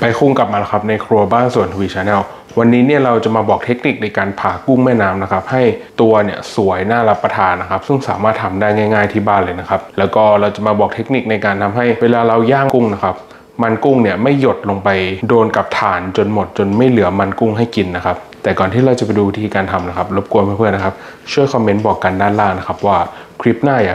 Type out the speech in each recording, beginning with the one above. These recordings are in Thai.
ไปคุ้งกลับมาแล้วครับในครัวบ้านสวนทวีชาแนลวันนี้เนี่ยเราจะมาบอกเทคนิคในการผ่ากุ้งแม่น้ำนะครับ ให้ตัวเนี่ยสวยน่ารับประทานนะครับ ซึ่งสามารถทำได้ง่าย ๆที่บ้านเลยนะครับ แล้วก็เราจะมาบอกเทคนิคในการทำให้เวลาเราย่างกุ้งนะครับมันกุ้งเนี่ยไม่หยดลงไปโดนกับถ่านจนหมดจนไม่เหลือมันกุ้งให้กินนะครับ แต่ก่อนที่เราจะไปดูวิธีการทำนะครับ รบกวนเพื่อนๆนะครับ ช่วยคอมเมนต์บอกกันด้านล่างนะครับว่าคลิปหน้าอยากใ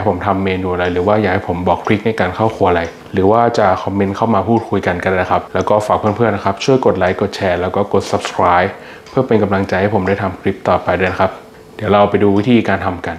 ห้ผมทำเมนูอะไร หรือว่าอยากให้ผมบอก trick ในการเข้าครัวอะไร หรือว่าจะคอมเมนต์เข้ามาพูดคุยกันกันนะครับ แล้วก็ฝากเพื่อนๆนะครับช่วยกดไลค์กดแชร์แล้วก็กด subscribe เพื่อเป็นกำลังใจให้ผมได้ทำคลิปต่อไปด้วยนะครับ เดี๋ยวเราไปดูวิธีการทำกัน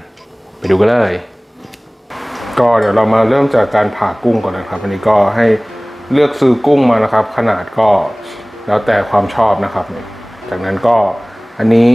ไปดูกันเลย ก็เดี๋ยวเรามาเริ่มจากการผ่ากุ้งก่อนนะครับอันนี้ก็ให้เลือกซื้อกุ้งมานะครับ ขนาดก็แล้วแต่ความชอบนะครับ จากนั้นก็อันนี้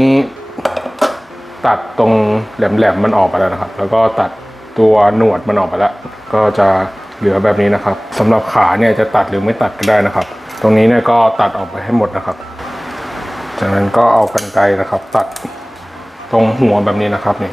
ตัดตรงแหลมๆมันออกไปแล้วนะครับ แล้วก็ตัดตัวหนวดมันออกไปแล้ว ก็จะ เหลือแบบนี้นะครับสำหรับขาเนี่ยจะตัดหรือไม่ตัดก็ได้นะครับ ตรงนี้เนี่ยก็ตัดออกไปให้หมดนะครับ จากนั้นก็เอากันไกรนะครับ ตัดตรงหัวแบบนี้นะครับนี่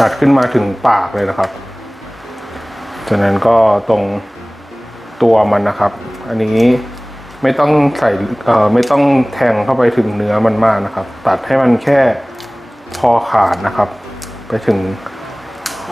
ตัดขึ้นมาถึงปากเลยนะครับ จากนั้นก็ตรงตัวมันนะครับ อันนี้ไม่ต้องใส่เอ่อไม่ต้องแทงเข้าไปถึงเนื้อมันมากนะครับ ตัดให้มันแค่พอขาดนะครับ ไปถึง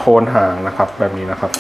โคนหางนะครับ แบบนี้นะครับ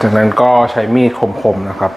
จากนั้นก็ใช้มีดคมๆนะครับ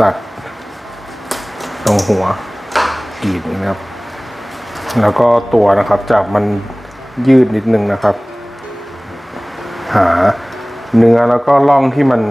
ตัดตรงหัวกรีดนะครับ แล้วก็ตัวนะครับจับมันยืดนิดนึงนะครับ หาเนื้อแล้วก็ร่องที่มัน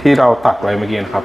ที่เราตัดไว้เมื่อกี้นะครับ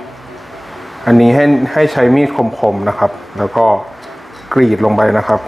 อันนี้ให้ให้ใช้มีดคมๆนะครับ แล้วก็กรีดลงไปนะครับ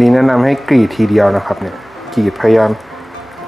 นี้แนะนำให้กรีดทีเดียวนะครับเนี่ยกรีดพยายาม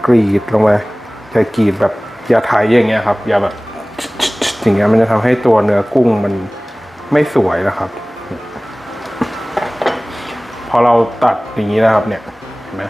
กรีดลงไปแต่กรีดแบบอย่าถ่ายอย่างเงี้ยครับอย่าแบบอย่างเงี้ยมันจะทำให้ตัวเนื้อกุ้งมันไม่สวยนะครับ พอเราตัดอย่างนี้นะครับ เนี่ยเห็นไหม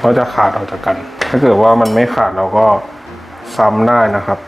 ก็จะขาดออกจากกัน ถ้าเกิดว่ามันไม่ขาดเราก็ซ้ำได้นะครับ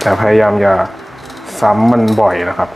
แต่พยายามอย่าซ้ำมันบ่อยนะครับ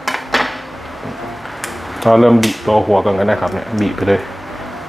ก็เริ่มบีบตัวหัวกันก็ได้ครับเนี่ยบีบไปเลย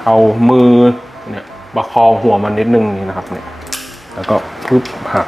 เอามือเนี่ยประคองหัวมันนิดนึงนี่นะครับเนี่ย แล้วก็ปึ๊บหัก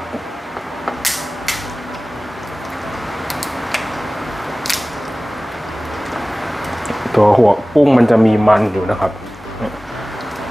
ตัวหัวกุ้งมันจะมีมันอยู่นะครับ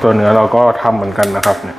ตัวเนื้อเราก็ทำเหมือนกันนะครับเนี่ย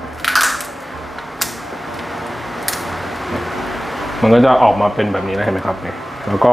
มันก็จะออกมาเป็นแบบนี้นะเห็นไหมครับเนี่ย แล้วก็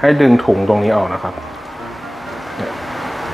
ให้ดึงถุงตรงนี้ออกนะครับ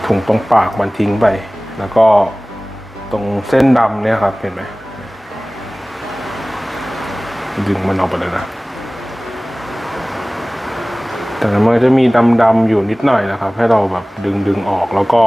ถุงตรงปากมันทิ้งไป แล้วก็ตรงเส้นดำเนี่ยครับ เห็นไหมดึงมันออกไปเลยนะ แต่มันจะมีดำๆอยู่นิดหน่อยนะครับ ให้เราแบบดึงดึงออกแล้วก็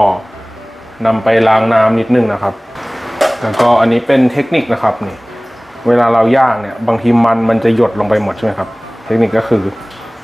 นำไปล้างน้ำนิดนึงนะครับ แล้วก็อันนี้เป็นเทคนิคนะครับนี่ เวลาเราย่างเนี่ย บางทีมันมันจะหยดลงไปหมดใช่ไหมครับ เทคนิคก็คือ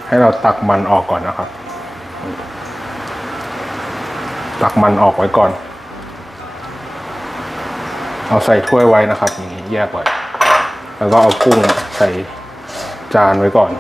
ให้เราตักมันออกก่อนนะครับ ตักมันออกไว้ก่อน เอาใส่ถ้วยไว้นะครับอย่างนี้แยกไว้ แล้วก็เอากุ้งใส่จานไว้ก่อน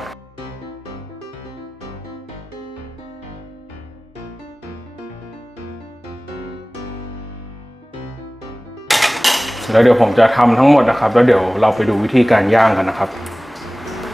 แล้วเดี๋ยวผมจะทำทั้งหมดนะครับ แล้วเดี๋ยวเราไปดูวิธีการย่างกันนะครับ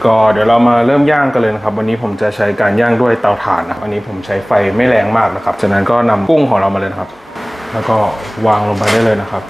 ก็เดี๋ยวเรามาเริ่มย่างกันเลยนะครับ วันนี้ผมจะใช้การย่างด้วยเตาถ่านนะครับอันนี้ผมใช้ไฟไม่แรงมากนะครับจากนั้นก็นำกุ้งของเรามาเลยนะครับ แล้วก็วางลงไปได้เลยนะครับ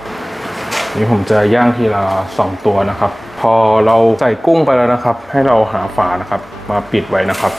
นี่ผมจะย่างทีละสองตัวนะครับ พอเราใส่กุ้งไปแล้วนะครับ ให้เราหาฝานะครับ มาปิดไว้นะครับ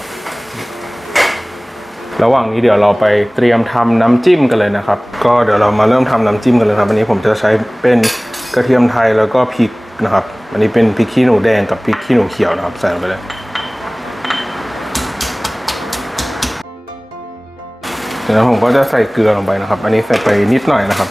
ระหว่างนี้เดี๋ยวเราไปเตรียมทำน้ำจิ้มกันเลยนะครับ ก็เดี๋ยวเรามาเริ่มทำน้ำจิ้มกันเลยครับอันนี้ผมจะใช้เป็นกระเทียมไทยแล้วก็พริกนะครับ อันนี้เป็นพริกขี้หนูแดงกับพริกขี้หนูเขียวนะครับ ใส่ลงไปเลยเดี๋ยวผมก็จะใส่เกลือลงไปนะครับ อันนี้ใส่ไปนิดหน่อยนะครับ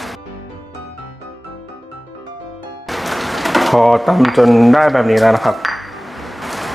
พอตำจนได้แบบนี้แล้วนะครับ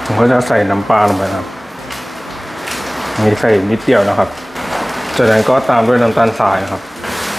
ผมก็จะใส่น้ำปลาลงไปนะครับมีใส่นิดเดียวนะครับ จากนั้นก็ตามด้วยน้ำตาลทรายนะครับ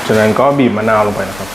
จากนั้นก็บีบมะนาวลงไปนะครับ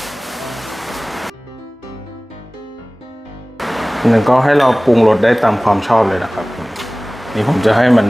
จากนั้นก็ให้เราปรุงรสได้ตามความชอบเลยนะครับ นี่ผมจะให้มัน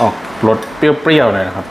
ออกรสเปรี้ยวๆหน่อยนะครับ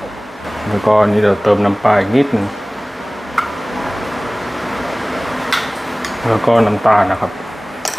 แล้วก็นี่เดี๋ยวเติมน้ำปลาอีกนิดนึงแล้วก็น้ำตาลนะครับ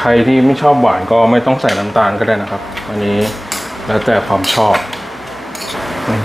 ใครที่ไม่ชอบหวานก็ไม่ต้องใส่น้ำตาลก็ได้นะครับ อันนี้แล้วแต่ความชอบ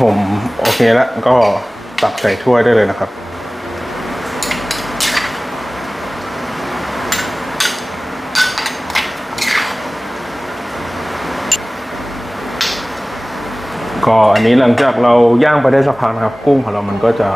ผมโอเคแล้วก็ตักใส่ถ้วยได้เลยนะครับ ก็อันนี้หลังจากเราย่างไปได้สักพักนะครับ กุ้งของเรามันก็จะ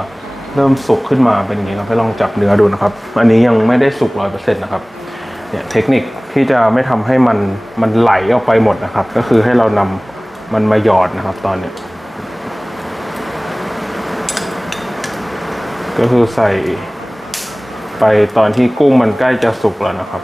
เริ่มสุกขึ้นมาเป็นอย่างนี้เราไปลองจับเนื้อดูนะครับ อันนี้ยังไม่ได้สุกร้อยเปอร์เซ็นต์นะครับเนี่ยเทคนิคที่จะไม่ทำให้มันมันไหลออกไปหมดนะครับ ก็คือให้เรานำมันมาหยอดนะครับ ตอนเนี้ยก็คือใส่ไปตอนที่กุ้งมันใกล้จะสุกแล้วนะครับ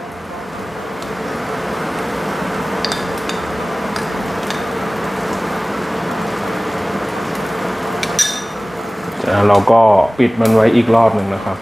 เราก็ปิดมันไว้อีกรอบหนึ่งนะครับ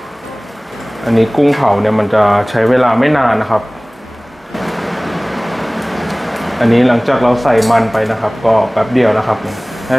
อันนี้กุ้งเผาเนี่ยมันจะใช้เวลาไม่นานนะครับ อันนี้หลังจากเราใส่มันไปนะครับ ก็แป๊บเดียวนะครับให้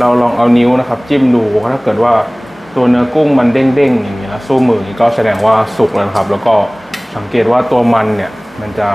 เราลองเอานิ้วนะครับ จิ้มดูถ้าเกิดว่าตัวเนื้อกุ้งมันเด้งๆอย่างนี้นะสู้มืออก็แสดงว่าสุกแล้วนะครับ แล้วก็สังเกตว่าตัวมันเนี่ยมันจะ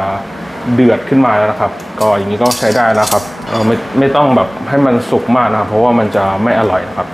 เดือดขึ้นมาแล้วนะครับ ก็อย่างนี้ก็ใช้ได้นะครับเราไม่ไม่ต้องแบบให้มันสุกมากนะครับ เพราะว่ามันจะไม่อร่อยนะครับ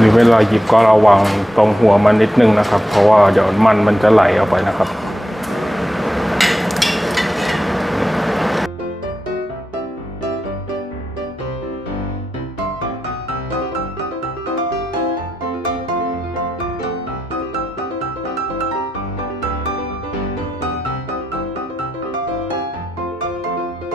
หรือเวลาหยิบก็ระวังตรงหัวมันนิดนึงนะครับ เพราะว่าเดี๋ยวมันมันจะไหลออกไปนะครับ